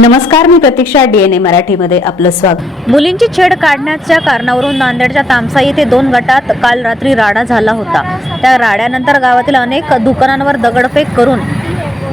नमस्कार मी प्रतीक्षा डीएनए मराठीमध्ये आपलं स्वागत. मुलींची छेड काढण्याच्या कारणावरून नांदेडच्या तामसा येथे दोन गटात काल रात्री राडा झाला होता. त्या राड्यानंतर गावातील अनेक दुकानांवर दगडफेक करून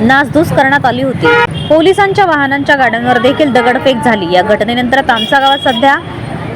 नासधूस करण्यात आली होती. पोलिसांच्या वाहनांच्या गाड्यांवर देखील दगडफेक झाली. या घटनेनंतर तामसा गावात सध्या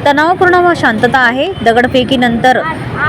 तणावपूर्ण व शांतता आहे. दगडफेकीनंतर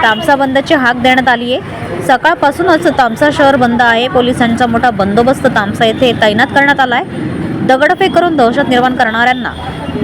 तामसा बंदची हाक देण्यात आली आहे. सकाळपासूनच तामसा शहर बंद आहे. पोलिसांचा मोठा बंदोबस्त तामसा येथे तैनात करण्यात आला आहे. दगडफेक करून दहशत निर्माण करणाऱ्यांना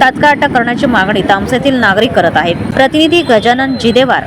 तात्काळ अटक करण्याची मागणी तामसेतील नागरिक करत आहेत. प्रतिनिधी गजानन जिदेवार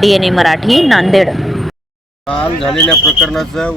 डीएनए मराठी नांदेड. काल झालेल्या प्रकरणाचं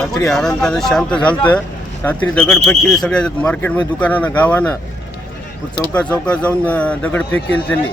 रात्री आनंदानं शांत झालं रात्री दगडफेक केली सगळ्या मार्केटमध्ये दुकानानं गावानं. चौका चौकात जाऊन दगडफेक केली त्यांनी.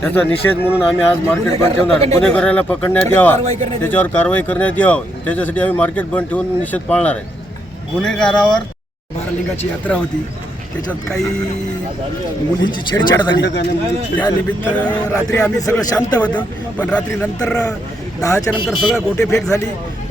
त्याचा निषेध म्हणून आम्ही आज मार्केट बंद ठेवणार गुन्हेगाराला पकडण्यात यावा. त्याच्यावर कारवाई करण्यात यावं. त्याच्यासाठी आम्ही मार्केट बंद ठेवून निषेध पाळणार आहे. गुन्हेगारावर महालिंगाची यात्रा होती. त्याच्यात काही मुलींची छेडछाड झाली. त्या निमित्त रात्री आम्ही सगळं शांत होतं. पण रात्री नंतर दहाच्या नंतर सगळं गोटेफेक झाली.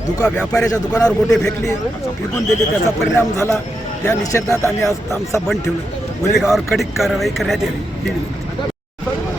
दुका व्यापाऱ्याच्या दुकानावर गोटे फेकली फेकून दिली. त्याचा परिणाम झाला. त्या निषेधात आम्ही आज तामसा बंद ठेवलं. गुन्हेगावर कडक कारवाई करण्यात यावी.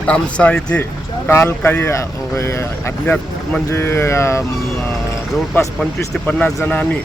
तामसा येथे काल काही अज्ञात म्हणजे जवळपास पंचवीस ते पन्नास जणांनी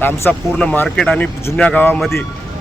तर तामसा पूर्ण मार्केट आणि जुन्या गावामध्ये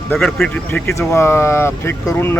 दगडफेक फेकीचं वा फेक करून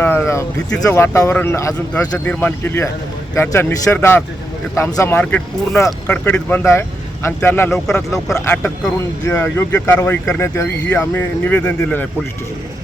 भीतीचं वातावरण अजून दहशत निर्माण केली आहे. त्याच्या निषेधात ते तामसा मार्केट पूर्ण कडकडीत बंद आहे आणि त्यांना लवकरात लवकर अटक करून योग्य कारवाई करण्यात यावी ही आम्ही निवेदन दिलेलं आहे पोलीस स्टेशनला.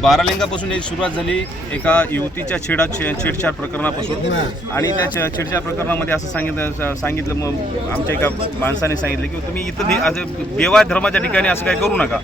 बारालिंगापासून एक सुरुवात झाली एका युवतीच्या छेडा छे छेडछाड प्रकरणापासून. आणि त्या छेडछाड प्रकरणामध्ये असं सांगितलं सांगितलं मग आमच्या एका माणसाने सांगितलं की तुम्ही इथं आज देवा धर्माच्या ठिकाणी असं काही करू नका.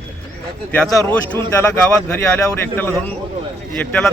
त्याचा रोष ठेवून त्याला गावात घरी आल्यावर एकट्याला धरून एकट्याला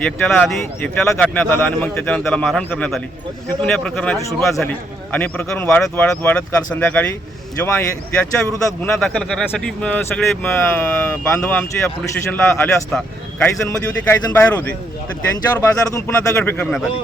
एकट्याला आधी एकट्याला गाठण्यात आलं आणि मग त्याच्यानंतर त्याला मारहाण करण्यात आली. तिथून या प्रकरणाची सुरुवात झाली. आणि प्रकरण वाढत वाढत वाढत काल संध्याकाळी जेव्हा हे- त्याच्या विरोधात गुन्हा दाखल करण्यासाठी सगळे बांधव आमचे या पोलीस स्टेशनला आले असता काही जणमध्ये होते काही जण बाहेर होते तर त्यांच्यावर बाजारातून पुन्हा दगडफेक करण्यात आली.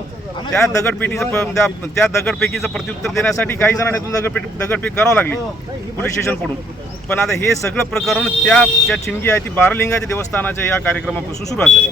त्या दगडपेटीचं प- त्या- त्या दगडफेकीचं प्रत्युत्तर देण्यासाठी काही जणांना दगडपेट दगडफेक करावं लागली पोलीस स्टेशन पडून पण आता हे सगळं प्रकरण त्या ज्या ठिणगी आहे ती बारलिंगाच्या देवस्थानाच्या या कार्यक्रमापासून सुरुवात झाली.